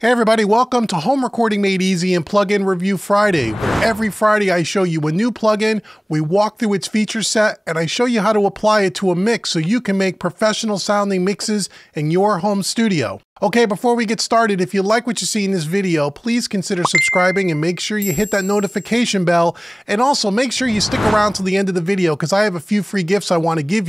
Hey everybody, welcome to Home Recording Made Easy and Plugin Review Friday, where every Friday I show you a new plugin, we walk through its feature set, and I show you how to apply it to a mix so you can make professional sounding mixes in your home studio. Okay, before we get started, if you like what you see in this video, please consider subscribing and make sure you hit that notification bell. And also make sure you stick around till the end of the video because I have a few free gifts I want to give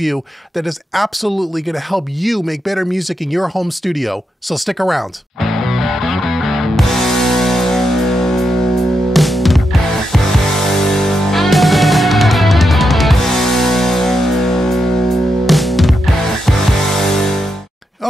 you that is absolutely going to help you make better music in your home studio. So stick around.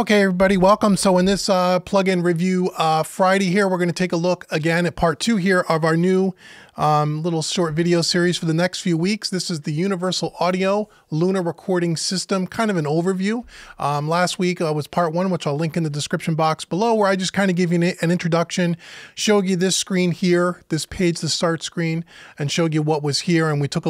Okay, everybody, welcome. So in this uh, plugin review uh, Friday here, we're going to take a look again at part two here of our new um, little short video series for the next few weeks. This is the Universal Audio Luna Recording System, kind of an overview. Um, last week uh, was part one, which I'll link in the description box below, where I just kind of give you an, an, introduction, showed you this screen here, this page, the start screen, and showed you what was here. And we took a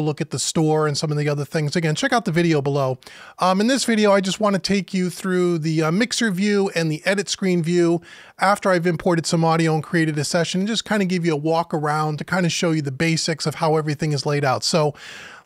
look at the store and some of the other things. Again, check out the video below. Um, in this video, I just want to take you through the uh, mixer view and the edit screen view after I've imported some audio and created a session and just kind of give you a walk around to kind of show you the basics of how everything is laid out. So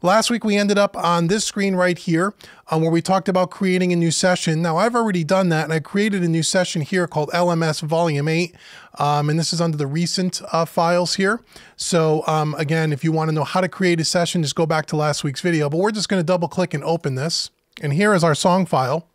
last week we ended up on this screen right here um, where we talked about creating a new session. Now I've already done that and I created a new session here called LMS Volume 8 um, and this is under the recent uh, files here. So um, again, if you want to know how to create a session, just go back to last week's video, but we're just going to double click and open this. And here is our song file.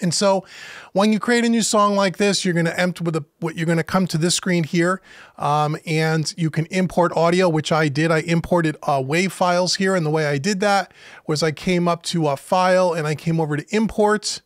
And so when you create a new song like this, you're going to empty with a, what you're going to come to this screen here um, and you can import audio, which I did. I imported uh, WAV files here. And the way I did that was I came up to a file and I came over to import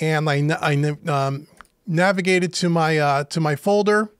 and I, I um, navigated to my, uh, to my folder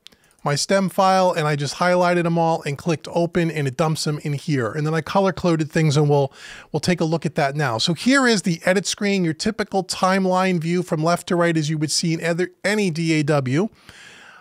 my stem file and I just highlighted them all and clicked open and it dumps them in here. And then I color coded things and we'll, we'll take a look at that now. So here is the edit screen, your typical timeline view from left to right as you would see in any DAW.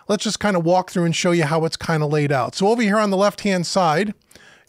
Let's just kind of walk through and show you how it's kind of laid out. So over here on the left-hand side,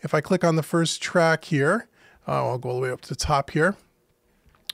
if I click on the first track here, oh, I'll go all the way up to the top here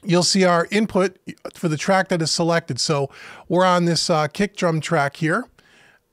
you'll see our input for the track that is selected. So we're on this uh, kick drum track here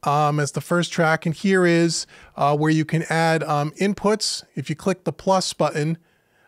um, as the first track. And here is uh, where you can add um, inputs. If you click the plus button,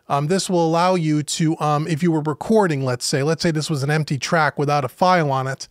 um, this will allow you to, um, if you were recording, let's say, let's say this was an empty track without a file on it,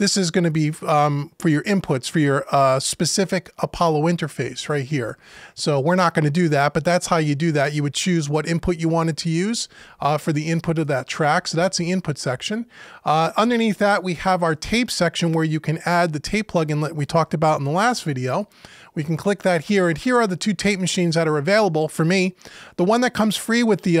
this is going to be um, for your inputs for your uh, specific Apollo interface right here. So we're not going to do that, but that's how you do that. You would choose what input you wanted to use uh, for the input of that track. So that's the input section. Uh, underneath that, we have our tape section where you can add the tape plugin that we talked about in the last video. We can click that here, and here are the two tape machines that are available for me. The one that comes free with the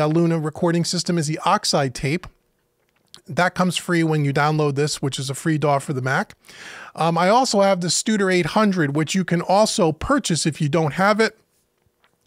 uh, Luna recording system is the Oxide tape. That comes free when you download this, which is a free DAW for the Mac. Um, I also have the Studer 800, which you can also purchase if you don't have it.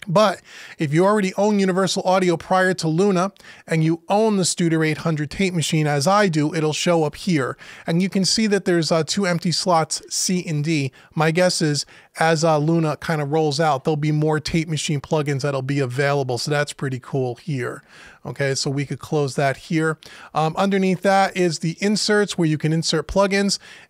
But if you already own Universal Audio prior to Luna and you own the Studer 800 tape machine as I do, it'll show up here. And you can see that there's uh, two empty slots C and D. My guess is as uh, Luna kind of rolls out, there'll be more tape machine plugins that'll be available. So that's pretty cool here. Okay, so we could close that here. Um, underneath that is the inserts where you can insert plugins.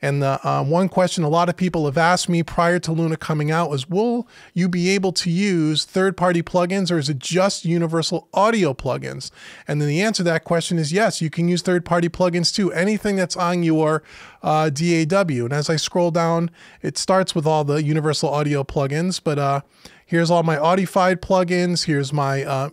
And the um, one question a lot of people have asked me prior to Luna coming out was, will you be able to use third-party plugins or is it just universal audio plugins? And then the answer to that question is yes, you can use third-party plugins too. Anything that's on your uh, DAW. And as I scroll down, it starts with all the universal audio plugins, but uh, here's all my Audified plugins. Here's my uh,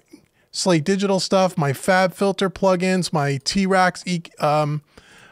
Slate Digital stuff, my Fab Filter plugins, my T-RackS um,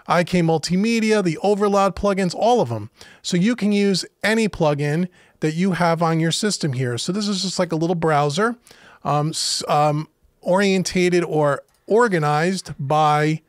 IK Multimedia, the Overloud plugins, all of them. So you can use any plugin that you have on your system here. So this is just like a little browser um, um, orientated or organized by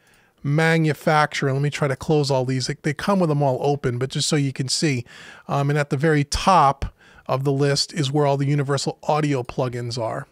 manufacturer. Let me try to close all these. They come with them all open, but just so you can see. Um, and at the very top of the list is where all the universal audio plugins are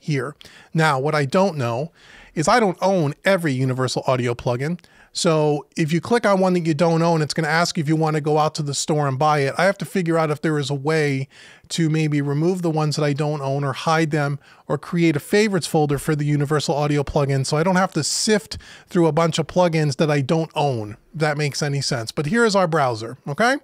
here. Now, what I don't know is I don't own every Universal Audio plugin. So if you click on one that you don't own, it's going to ask if you want to go out to the store and buy it. I have to figure out if there is a way to maybe remove the ones that I don't own or hide them or create a favorites folder for the Universal Audio plugin so I don't have to sift through a bunch of plugins that I don't own. If that makes any sense. But here is our browser, okay?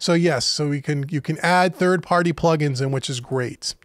So yes, so we can you can add third-party plugins in, which is great.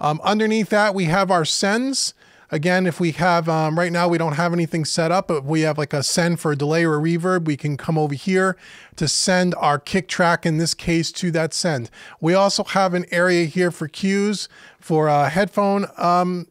Um, underneath that, we have our sends. Again, if we have, um, right now we don't have anything set up, but we have like a send for a delay or a reverb, we can come over here to send our kick track, in this case, to that send. We also have an area here for cues for uh, headphone um,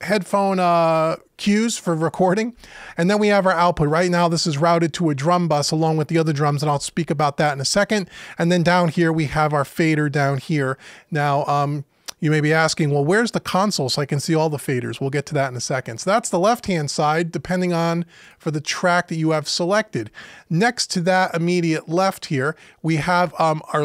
headphone uh, cues for recording. And then we have our output. Right now, this is routed to a drum bus along with the other drums, and I'll speak about that in a second. And then down here, we have our fader down here. Now, um, you may be asking, well, where's the console so I can see all the faders? We'll get to that in a second. So that's the left-hand side, depending on for the track that you have selected. Next to that immediate left here, we have um, our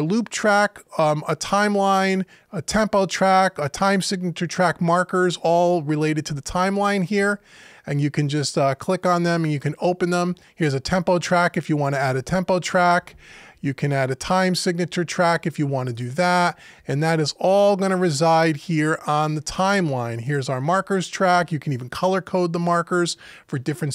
loop track, um, a timeline, a tempo track, a time signature track markers, all related to the timeline here and you can just uh, click on them and you can open them. Here's a tempo track if you want to add a tempo track. You can add a time signature track if you want to do that. And that is all going to reside here on the timeline. Here's our markers track. You can even color code the markers for different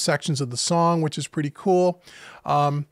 sections of the song, which is pretty cool. Um,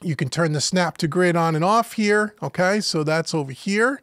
you can turn the snap to grid on and off here. Okay, so that's over here.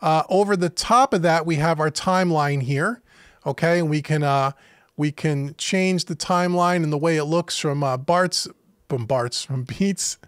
Uh, over the top of that, we have our timeline here. Okay, and we can uh, we can change the timeline and the way it looks from uh, Bart's from Bart's from Beats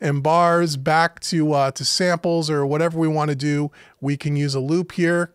and bars back to uh, to samples or whatever we want to do. We can use a loop here,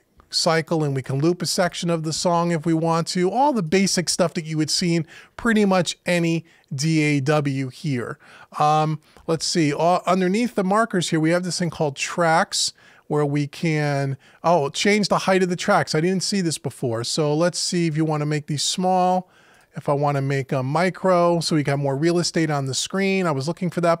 cycle, and we can loop a section of the song if we want to. All the basic stuff that you would see in pretty much any DAW here. Um, let's see, uh, underneath the markers here, we have this thing called tracks where we can, oh, change the height of the tracks. I didn't see this before. So let's see if you want to make these small. If I want to make a micro so we got more real estate on the screen, I was looking for that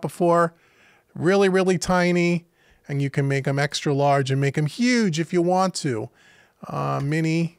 before. Really, really tiny. And you can make them extra large and make them huge if you want to. Uh, mini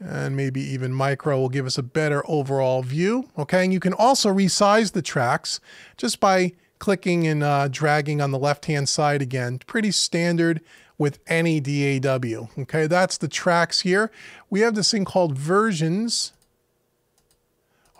and maybe even micro will give us a better overall view. Okay, and you can also resize the tracks just by clicking and uh, dragging on the left-hand side again. Pretty standard with any DAW. Okay, that's the tracks here. We have this thing called versions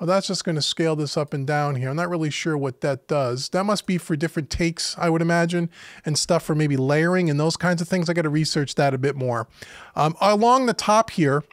well, that's just going to scale this up and down here. I'm not really sure what that does. That must be for different takes, I would imagine, and stuff for maybe layering and those kinds of things. I got to research that a bit more. Um, along the top here,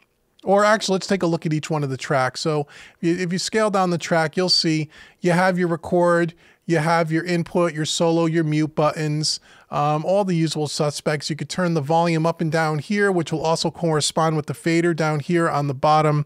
or actually, let's take a look at each one of the tracks. So if you scale down the track, you'll see you have your record, you have your input, your solo, your mute buttons, um, all the usual suspects. You could turn the volume up and down here, which will also correspond with the fader down here on the bottom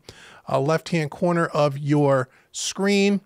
uh, left-hand corner of your screen.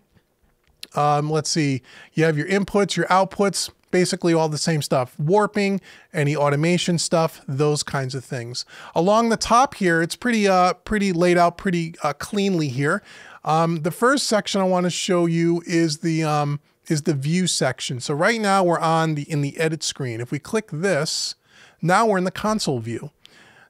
Um, let's see, you have your inputs, your outputs, basically all the same stuff. Warping, any automation stuff, those kinds of things. Along the top here, it's pretty, uh, pretty laid out pretty uh, cleanly here. Um, the first section I want to show you is the um, is the view section. So right now we're on the in the edit screen. If we click this, now we're in the console view.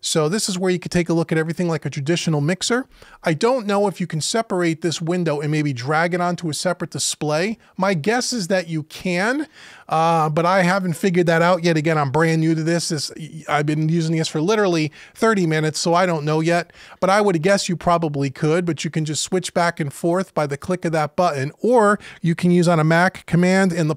So this is where you could take a look at everything like a traditional mixer. I don't know if you can separate this window and maybe drag it onto a separate display. My guess is that you can, uh, but I haven't figured that out yet. Again, I'm brand new to this. this. I've been using this for literally 30 minutes, so I don't know yet. But I would guess you probably could, but you can just switch back and forth by the click of that button, or you can use on a Mac Command and the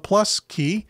plus key,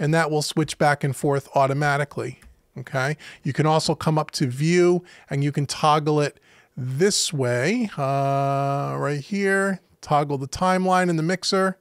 and that will switch back and forth automatically. Okay. You can also come up to view and you can toggle it this way, uh, right here, toggle the timeline in the mixer.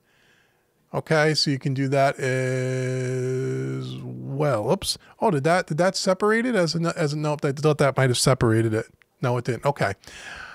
Okay, so you can do that as well. Oops. Oh, did that did that separate it as a as a nope? I thought that might have separated it. No, it didn't. Okay.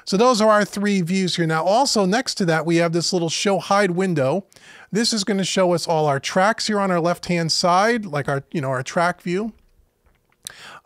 So those are our three views here. Now, also next to that, we have this little show hide window. This is going to show us all our tracks here on our left-hand side, like our, you know, our track view.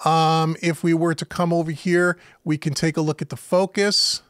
Um, if we were to come over here, we can take a look at the focus.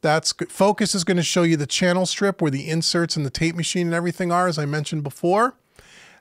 That's good. Focus is going to show you the channel strip where the inserts and the tape machine and everything are, as I mentioned before.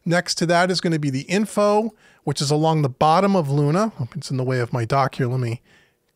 Next to that is going to be the info, which is along the bottom of Luna. It's in the way of my dock here. Let me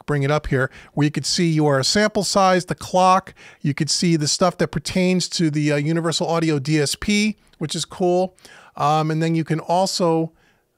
bring it up here, where you could see your sample size, the clock. You could see the stuff that pertains to the uh, Universal Audio DSP, which is cool. Um, and then you can also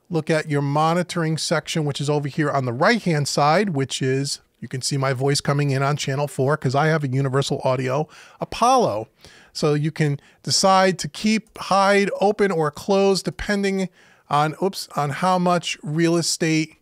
look at your monitoring section, which is over here on the right-hand side, which is, you can see my voice coming in on channel four because I have a Universal Audio Apollo. So you can decide to keep, hide, open, or close depending on, oops, on how much real estate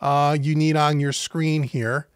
uh, you need on your screen here.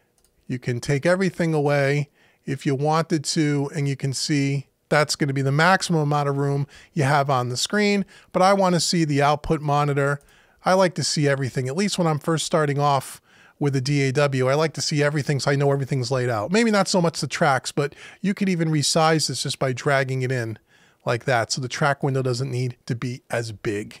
You can take everything away if you wanted to, and you can see that's going to be the maximum amount of room you have on the screen. But I want to see the output monitor. I like to see everything, at least when I'm first starting off with a DAW. I like to see everything so I know everything's laid out. Maybe not so much the tracks, but you could even resize this just by dragging it in like that. So the track window doesn't need to be as big.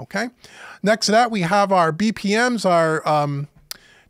Okay. Next to that, we have our BPMs, our um,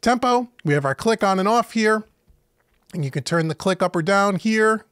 tempo. We have our click on and off here. And you can turn the click up or down here.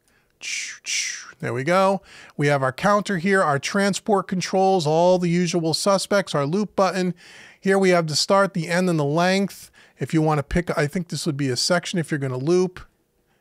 There we go. We have our counter here, our transport controls, all the usual suspects, our loop button. Here we have the start, the end, and the length. If you want to pick, I think this would be a section if you're going to loop.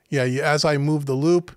Yeah, as I move the loop,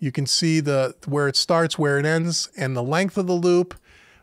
you can see the where it starts, where it ends, and the length of the loop.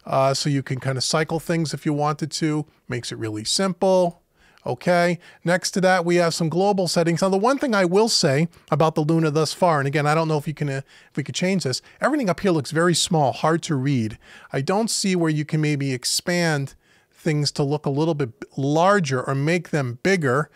Uh, so you can kind of cycle things if you wanted to. Makes it really simple. Okay. Next to that, we have some global settings. Now, the one thing I will say about the Luna thus far, and again, I don't know if you can, uh, if we could change this. Everything up here looks very small, hard to read. I don't see where you can maybe expand things to look a little bit larger or make them bigger.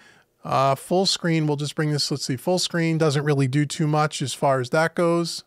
Uh, full screen, we'll just bring this, let's see, full screen doesn't really do too much as far as that goes.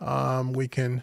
Um, we can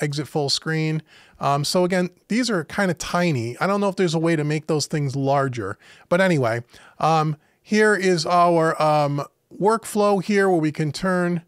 exit full screen. Um, so again, these are kind of tiny. I don't know if there's a way to make those things larger, but anyway, um, here is our um, workflow here where we can turn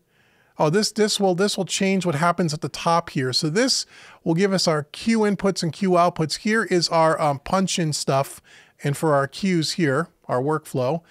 Oh, this this will this will change what happens at the top here. So this will give us our cue inputs and cue outputs. Here is our um, punch in stuff, and for our cues here, our workflow.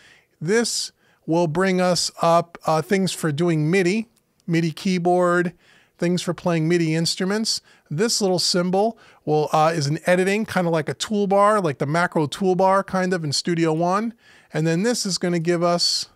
This will bring us up uh, things for doing MIDI, MIDI keyboard, things for playing MIDI instruments. This little symbol will uh, is an editing, kind of like a toolbar, like the macro toolbar kind of in Studio One. And then this is going to give us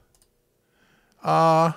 uh,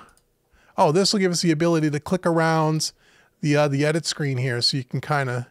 oh, this will give us the ability to click around the uh, the edit screen here, so you can kind of,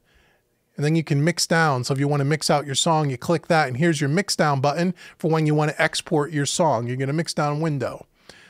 and then you can mix down. So if you want to mix out your song, you click that, and here's your mix down button for when you want to export your song. You get a mix down window.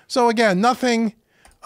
So again, nothing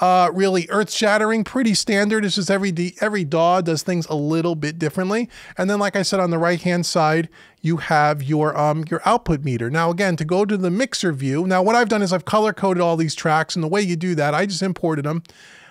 uh, really earth-shattering, pretty standard. It's just every every DAW does things a little bit differently. And then, like I said, on the right-hand side, you have your um, your output meter. Now, again, to go to the mixer view. Now, what I've done is I've color-coded all these tracks, and the way you do that, I just imported them.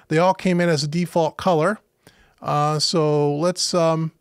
They all came in as a default color. Uh, so let's um,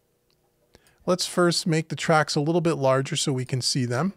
let's first make the tracks a little bit larger so we can see them.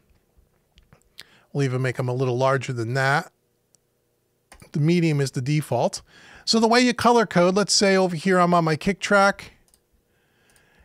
We'll even make them a little larger than that the medium is the default. So the way you color code, let's say over here I'm on my kick track.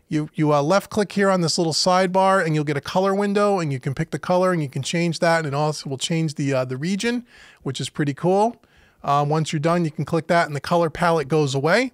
You, you uh, left click here on this little sidebar and you'll get a color window and you can pick the color and you can change that and it also will change the, uh, the region, which is pretty cool. Uh, once you're done, you can click that and the color palette goes away.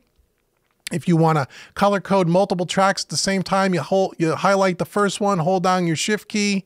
If you want to color code multiple tracks at the same time, you hold, you highlight the first one, hold down your shift key.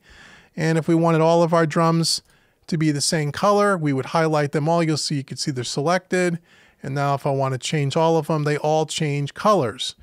And if we wanted all of our drums to be the same color. We would highlight them all. You'll see, you can see they're selected. And now if I want to change all of them, they all change colors.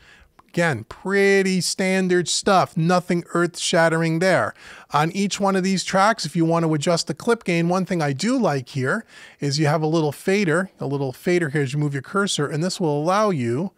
Again, pretty standard stuff, nothing earth shattering there. On each one of these tracks, if you want to adjust the clip gain, one thing I do like here is you have a little fader, a little fader here as you move your cursor, and this will allow you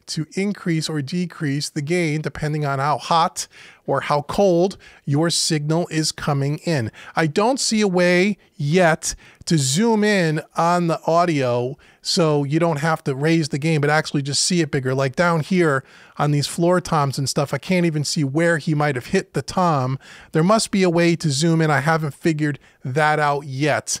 to increase or decrease the gain depending on how hot or how cold your signal is coming in. I don't see a way yet to zoom in on the audio so you don't have to raise the gain, but actually just see it bigger. Like down here on these floor toms and stuff, I can't even see where he might have hit the tom. There must be a way to zoom in. I haven't figured that out yet.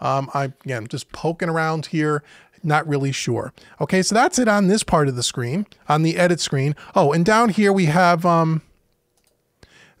Um, I, again, just poking around here not really sure. Okay, so that's it on this part of the screen, on the edit screen. Oh, and down here we have um,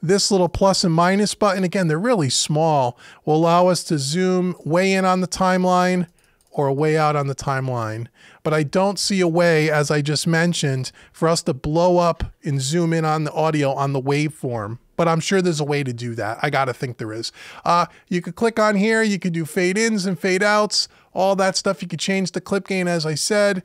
this little plus and minus button. Again, they're really small. Will allow us to zoom way in on the timeline or way out on the timeline. But I don't see a way, as I just mentioned, for us to blow up and zoom in on the audio on the waveform. but I'm sure there's a way to do that. I got to think there is. Uh, you could click on here. You could do fade ins and fade outs, all that stuff. You could change the clip gain, as I said.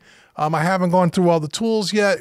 Um, I haven't gone through all the tools yet.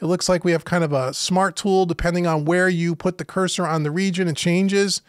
It looks like we have kind of a smart tool depending on where you put the cursor on the region, it changes.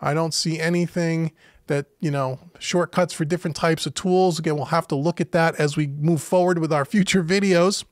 I don't see anything that, you know, shortcuts for different types of tools. Again, we'll have to look at that as we move forward with our future videos.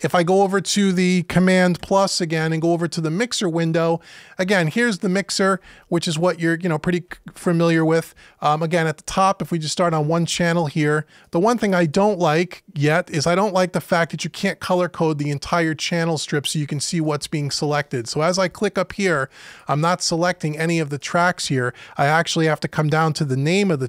If I go over to the Command Plus again and go over to the mixer window, again, here's the mixer, which is what you're, you know, pretty familiar with. Um, again, at the top, if we just start on one channel here, the one thing I don't like yet is I don't like the fact that you can't color code the entire channel strip so you can see what's being selected. So as I click up here, I'm not selecting any of the tracks here. I actually have to come down to the name of the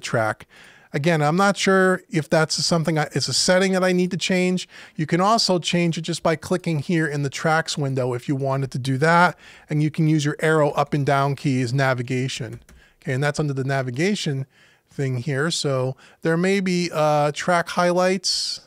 track. Again, I'm not sure if that's something, I, it's a setting that I need to change. You can also change it just by clicking here in the tracks window if you wanted to do that. And you can use your arrow up and down key as navigation. Okay, and that's under the navigation thing here. So there may be uh, track highlights.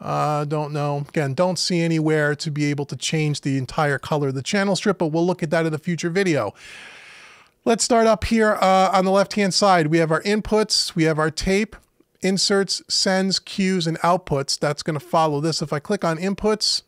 Uh, don't know. Again, don't see anywhere to be able to change the entire color of the channel strip, but we'll look at that in a future video. Let's start up here uh, on the left-hand side. We have our inputs, we have our tape, inserts, sends, cues, and outputs. That's going to follow this. If I click on inputs,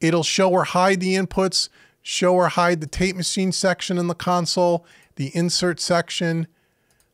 it'll show or hide the inputs, show or hide the tape machine section in the console, the insert section,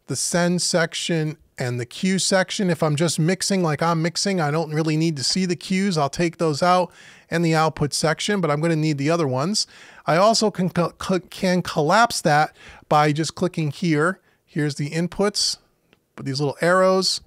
the send section, and the cue section. If I'm just mixing like I'm mixing, I don't really need to see the cues. I'll take those out and the output section, but I'm going to need the other ones. I also can, can collapse that by just clicking here. Here's the inputs, but these little arrows.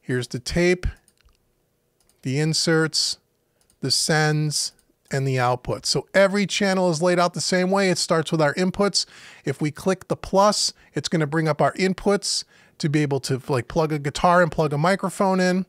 Here's the tape, the inserts, the sends, and the output. So every channel is laid out the same way. It starts with our inputs. If we click the plus, it's going to bring up our inputs to be able to like plug a guitar and plug a microphone in.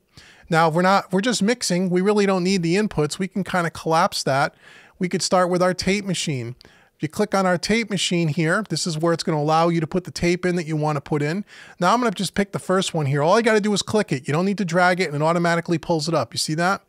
Now, if we're not, we're just mixing, we really don't need the inputs. We can kind of collapse that we could start with our tape machine. If you click on our tape machine here, this is where it's going to allow you to put the tape in that you want to put in. Now I'm going to just pick the first one here. All you got to do is click it. You don't need to drag it and it automatically pulls it up. You see that?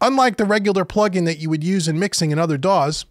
Unlike the regular plugin that you would use in mixing in other DAWs,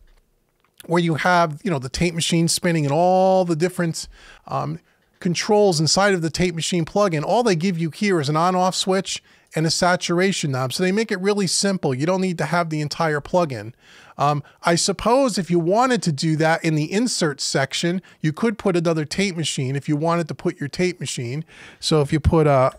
where you have, you know, the tape machine spinning and all the different um, controls inside of the tape machine plugin, all they give you here is an on-off switch and a saturation knob. So they make it really simple. You don't need to have the entire plugin. Um, I suppose if you wanted to do that in the insert section, you could put another tape machine if you wanted to put your tape machine. So if you put a, uh,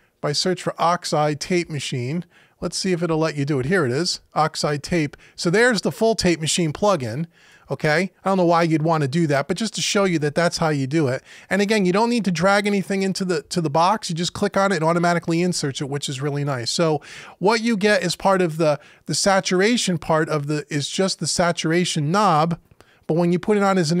by search for Oxide tape machine, let's see if it'll let you do it. Here it is, Oxide tape. So there's the full tape machine plugin. Okay. I don't know why you'd want to do that, but just to show you that that's how you do it. And again, you don't need to drag anything into the, to the box. You just click on it and automatically inserts it, which is really nice. So what you get as part of the, the saturation part of the, is just the saturation knob. But when you put it on as an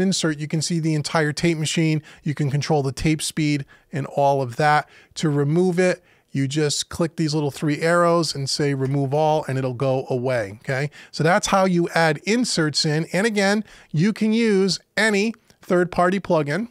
insert, you can see the entire tape machine. You can control the tape speed and all of that. To remove it, you just click these little three arrows and say remove all and it'll go away, okay? So that's how you add inserts in. And again, you can use any third-party plugin.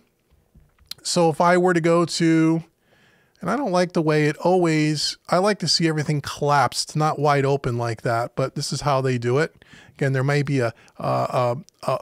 So if I were to go to, and I don't like the way it always, I like to see everything collapsed, not wide open like that, but this is how they do it. Again, there may be a, a, a,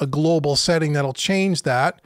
a global setting that'll change that.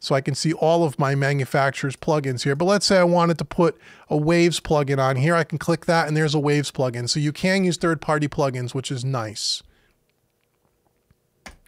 So I can see all of my manufacturer's plugins here. But let's say I wanted to put a Waves plugin on here. I can click that and there's a Waves plugin. So you can use third-party plugins, which is nice.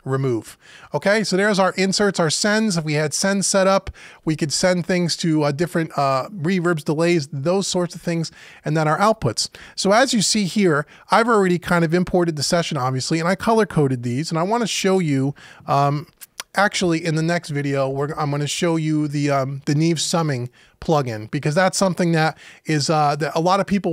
Remove. Okay, so there's our inserts, our sends. If we had sends set up, we could send things to uh, different uh, reverbs, delays, those sorts of things, and then our outputs. So as you see here, I've already kind of imported the session, obviously, and I color-coded these, and I want to show you um, actually in the next video I'm going to show you the um, the Neve summing plugin because that's something that is uh, that a lot of people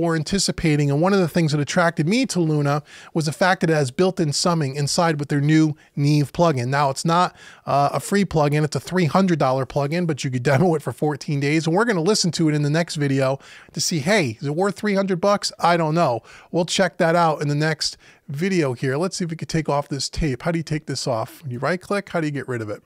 were anticipating and one of the things that attracted me to Luna was the fact that it has built-in summing inside with their new Neve plugin. Now it's not uh, a free plugin, it's a $300 plugin, but you could demo it for 14 days and we're going to listen to it in the next video to see, hey, is it worth 300 bucks? I don't know. We'll check that out in the next video here. Let's see if we could take off this tape. How do you take this off? You right click, how do you get rid of it?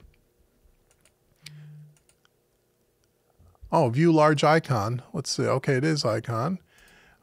Oh, view large icon. Let's see. Okay, it is icon.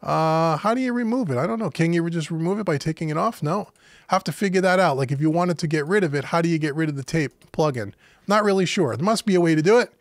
Uh, how do you remove it? I don't know. Can you just remove it by taking it off? No. Have to figure that out. Like if you wanted to get rid of it, how do you get rid of the tape plugin? Not really sure. There must be a way to do it.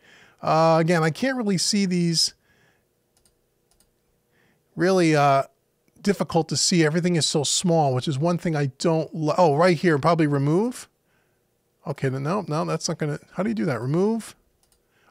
Uh, again, I can't really see these really uh, difficult to see. Everything is so small, which is one thing I don't. oh, right here, probably remove. Okay, no, no, that's not gonna. How do you do that? Remove.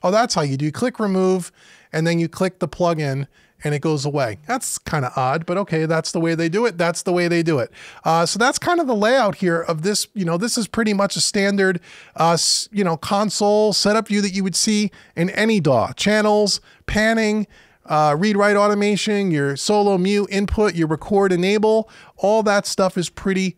Oh, that's how you do. Click remove, and then you click the plugin, and it goes away. That's kind of odd, but okay, that's the way they do it. That's the way they do it. Uh, so that's kind of the layout here of this. You know, this is pretty much a standard, uh, you know, console setup view that you would see in any DAW. Channels, panning, uh, read write automation, your solo mute input, your record enable, all that stuff is pretty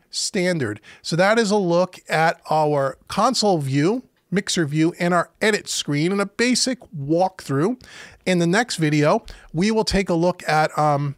standard. So that is a look at our console view, mixer view, and our edit screen and a basic walkthrough. In the next video, we will take a look at um,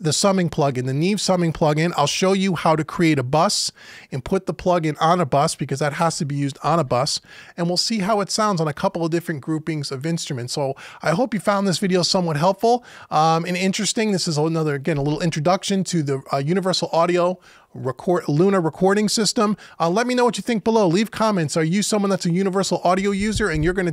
the summing plugin, the Neve summing plugin. I'll show you how to create a bus and put the plugin on a bus because that has to be used on a bus. And we'll see how it sounds on a couple of different groupings of instruments. So I hope you found this video somewhat helpful um, and interesting. This is another, again, a little introduction to the uh, Universal Audio record Luna recording system. Uh, let me know what you think below. Leave comments. Are you someone that's a universal audio user and you're going to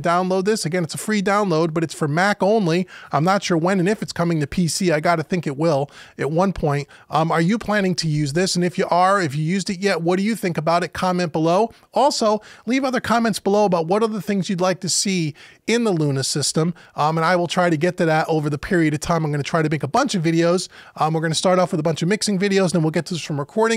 download this? Again, it's a free download, but it's for Mac only. I'm not sure when and if it's coming to PC. I got to think it will at one point. Um, are you planning to use this? And if you are, if you used it yet, what do you think about it? Comment below. Also, leave other comments below about what are the things you'd like to see in the Luna system. Um, and I will try to get to that over the period of time. I'm going to try to make a bunch of videos. Um, we're going to start off with a bunch of mixing videos, and then we'll get to some recording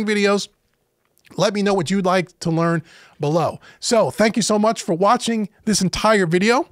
videos. Let me know what you'd like to learn below. So thank you so much for watching this entire video.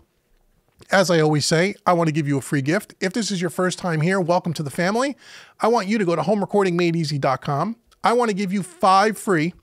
As I always say, I want to give you a free gift. If this is your first time here, welcome to the family. I want you to go to homerecordingmadeeasy.com. I want to give you five free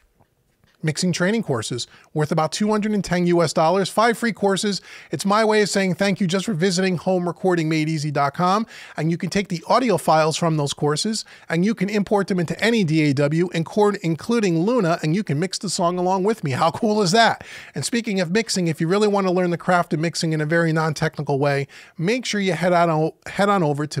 mixing training courses worth about 210 US dollars, five free courses. It's my way of saying thank you just for visiting homerecordingmadeeasy.com. And you can take the audio files from those courses and you can import them into any DAW, including Luna, and you can mix the song along with me. How cool is that? And speaking of mixing, if you really want to learn the craft of mixing in a very non-technical way, make sure you head on, head on over to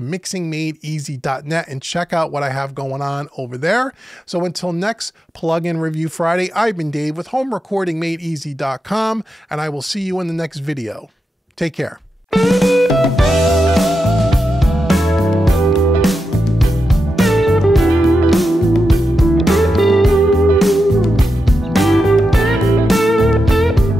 mixingmadeeasy.net and check out what I have going on over there. So until next plugin review Friday, I I've been Dave with HomeRecordingMadeEasy.com, and I will see you in the next video. Take care.